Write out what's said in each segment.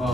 ก็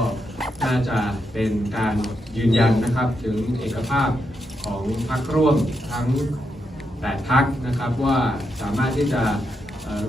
น่าจะเป็นการยืนยันนะครับ ถึงเอกภาพของพรรคร่วมทั้ง8พักนะครับว่าสามารถที่จะ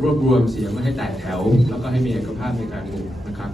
รวบรวมเสียงไว้ให้แตกแถว แล้วก็ให้มีเอกภาพในการโหวตนะครับ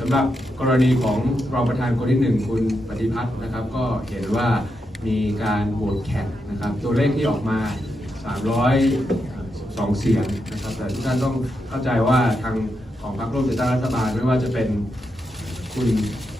สำหรับกรณีของรองประธานคนที่หนึ่งคุณปฏิพัฒน์นะครับ ก็เห็นว่ามีการโหวตแข่งนะครับ ตัวเลขที่ออกมา302เสียงนะครับแต่ทุกท่านต้องเข้าใจว่าทางของพรรคร่วมจัดตั้งรัฐบาลไม่ว่าจะเป็น คุณ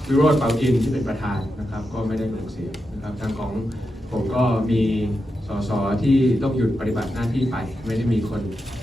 วิโรธเปาอินที่เป็นประธานนะครับก็ไม่ได้ลงเสียงนะครับทางของผมก็มีสสที่ต้องหยุดปฏิบัติหน้าที่ไป ไม่ได้มีคน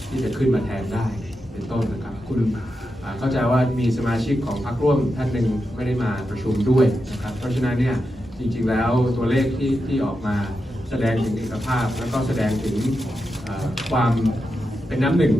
ที่จะขึ้นมาแทนได้เป็นต้นนะครับ คุณอ่าเข้าใจว่ามีสมาชิกของพรรคร่วมท่านหนึ่งไม่ได้มาประชุมด้วยนะครับ เพราะฉะนั้นเนี่ยจริงๆแล้วตัวเลขที่ที่ออกมาแสดงถึงเอกภาพ แล้วก็แสดงถึงความเป็นน้ำหนึ่ง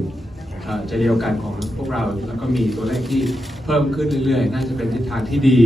จะเดียวกันของพวกเรา แล้วก็มีตัวเลขที่เพิ่มขึ้นเรื่อยๆ น่าจะเป็นทิศทางที่ดี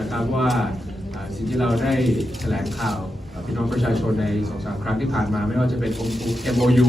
นะครับว่าสิ่งที่เราได้แถลงข่าวพี่น้องประชาชนในสองสามครั้งที่ผ่านมา ไม่ว่าจะเป็น MOU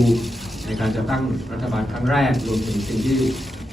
ในการจะตั้งรัฐบาลครั้งแรกรวมถึงสิ่งที่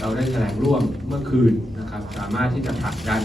เราได้แถลงร่วมเมื่อคืนนะครับ สามารถที่จะผลักดัน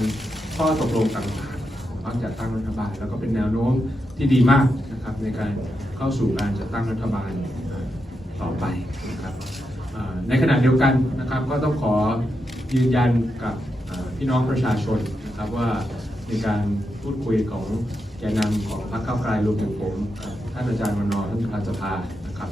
ข้อตกลงต่างๆของพรรจัดตั้งรัฐบาล แล้วก็เป็นแนวโน้มที่ดีมากนะครับในการเข้าสู่การจัดตั้งรัฐบาลต่อไปนะครับ ในขณะเดียวกันนะครับก็ต้องขอยืนยันกับพี่น้องประชาชนนะครับว่าในการพูดคุยของแกนนำของพรรคก้าวไกลรวมถึงผมท่านอาจารย์วันอท่านประธานสภานะครับ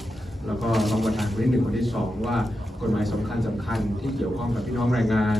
แล้วก็รองประธานคนที่หนึ่งคนที่สองว่ากฎหมายสำคัญสำคัญที่เกี่ยวข้องกับพี่น้องแรงงาน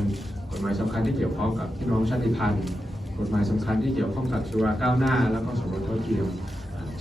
กฎหมายสำคัญที่เกี่ยวข้องกับพี่น้องชาติพันธุ์ กฎหมายสำคัญที่เกี่ยวข้องกับสุราก้าวหน้า แล้วก็สมรสเท่าเทียม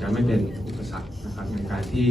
จะไม่เป็นอุปสรรคนะครับในการที่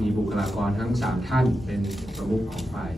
มีบุคลากรทั้ง 3 ท่านเป็นประมุขของฝ่าย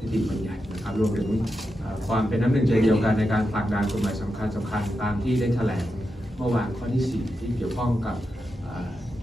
นิติบัญญัตินะครับรวมถึงความเป็นน้ำหนึ่งใจเดียวกันในการผลักดันกฎหมายสำคัญสำคัญตามที่ได้แถลงเมื่อวานข้อที่ 4 ที่เกี่ยวข้องกับ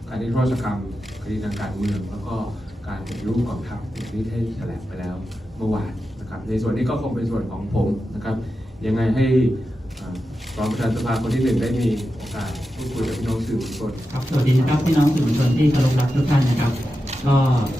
การนิรโทษกรรมคดีทางการเมือง แล้วก็การปฏิรูปกองทัพอย่างที่ได้แถลงไปแล้วเมื่อวานนะครับในส่วนนี้ก็คงเป็นส่วนของผมนะครับยังไงให้ รองประธานสภาคนที่หนึ่งได้มีโอกาสพูดคุยกับพี่น้องสื่อมวลชนครับสวัสดีนะครับพี่น้องสื่อมวลชนที่เคารพรักทุกท่านนะครับ ก็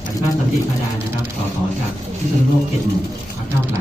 สันติภาสันติพาดานะครับสสจากพิษณุโลกเขตหนึ่งพรรคก้าวไกล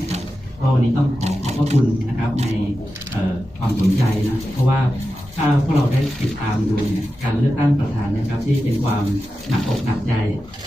นะครับก็วันนี้ต้องขอขอบพระคุณนะครับในความสนใจนะเพราะว่าถ้าพวกเราได้ติดตามดูเนี่ยการเลือกตั้งประธานนะครับที่เป็นความหนักอกหนักใจ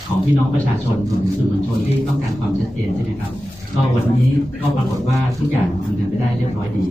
ของพี่น้องประชาชนรวมถึงสื่อมวลชนที่ต้องการความชัดเจนใช่ไหมครับ ก็วันนี้ก็ปรากฏว่าทุกอย่างดำเนินไปได้เรียบร้อยดี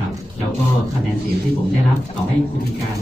นะครับแล้วก็คะแนนเสียงที่ผมได้รับต่อให้คุณมีการ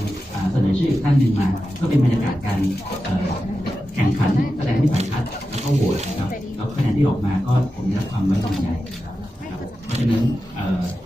เสนอชื่อท่านหนึ่งมา ก็เป็นบรรยากาศการแข่งขันแสดงที่ฝ่ายคัดแล้วก็โหวตนะครับแล้วคะแนนที่ออกมาก็ผมได้รับความไว้วางใจนะครับเพราะฉะนั้น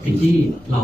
สิ่งที่เรา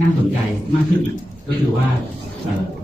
น่าสนใจมากขึ้นอีกก็คือว่า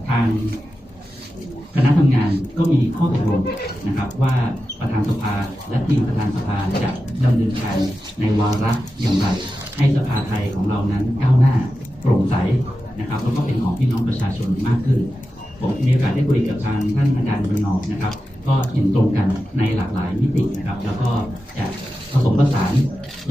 ทางคณะทำงานก็มีข้อตกลงนะครับว่าประธานสภาและทีมประธานสภาจะดำเนินการในวาระอย่างไร ให้สภาไทยของเรานั้นก้าวหน้าโปร่งใสนะครับแล้วก็เป็นของพี่น้องประชาชนมากขึ้น ผมมีโอกาสได้คุยกับทางท่านอาจารย์บรรนอมนะครับ ก็เห็นตรงกันในหลากหลายมิตินะครับ แล้วก็จะผสมผสาน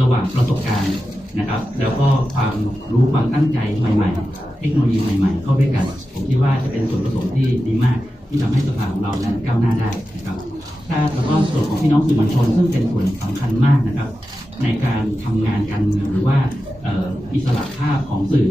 ระหว่างประสบการณ์นะครับ แล้วก็ความรู้ความตั้งใจใหม่ ๆ เทคโนโลยีใหม่ ๆ เข้าด้วยกัน ผมคิดว่าจะเป็นส่วนผสมที่ดีมากที่ทำให้สภาของเรานั้นก้าวหน้าได้นะครับถ้าแล้วก็ส่วนของพี่น้องสื่อมวลชนซึ่งเป็นส่วนสำคัญมากนะครับ ในการทำงานการเมืองหรือว่าอ,อิสระภาพของสื่อ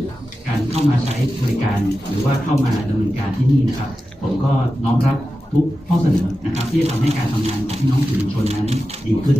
การเข้ามาใช้บริการ หรือว่าเข้ามาดำเนินการที่นี่นะครับ ผมก็น้อมรับทุกข้อเสนอนะครับ ที่จะทำให้การทำงานของพี่น้องสื่อมวลชนนั้นดีขึ้น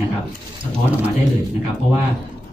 นะครับสะท้อนออกมาได้เลยนะครับ เพราะว่า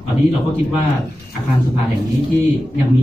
ตอนนี้เราก็คิดว่าอาคารสภาแห่งนี้ที่ยังมี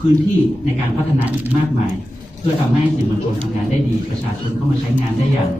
พื้นที่ในการพัฒนาอีกมากมาย เพื่อทำให้สื่อมวลชนทำงานได้ดี ประชาชนเข้ามาใช้งานได้อย่าง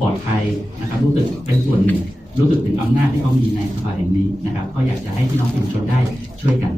ปลอดภัยนะครับ รู้สึกเป็นส่วนหนึ่ง รู้สึกถึงอำนาจที่เขามีในสภาแห่งนี้นะครับ ก็อยากจะให้พี่น้องสื่อมชนได้ช่วยกัน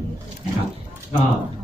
นะครับ ก็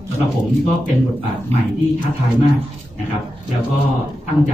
สำหรับผมก็เป็นบทบาทใหม่ที่ท้าทายมากนะครับ แล้วก็ตั้งใจ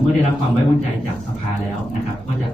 เมื่อได้รับความไว้วางใจจากสภาแล้วนะครับ ก็จะ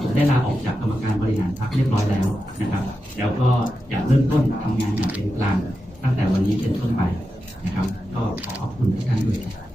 ผมได้ลาออกจากกรรมการบริหารพรรคเรียบร้อยแล้วนะครับ แล้วก็อยากเริ่มต้นทำงานอย่างเป็นกลางตั้งแต่วันนี้เป็นต้นไปนะครับ ก็ขอขอบคุณทุกท่านด้วยครับ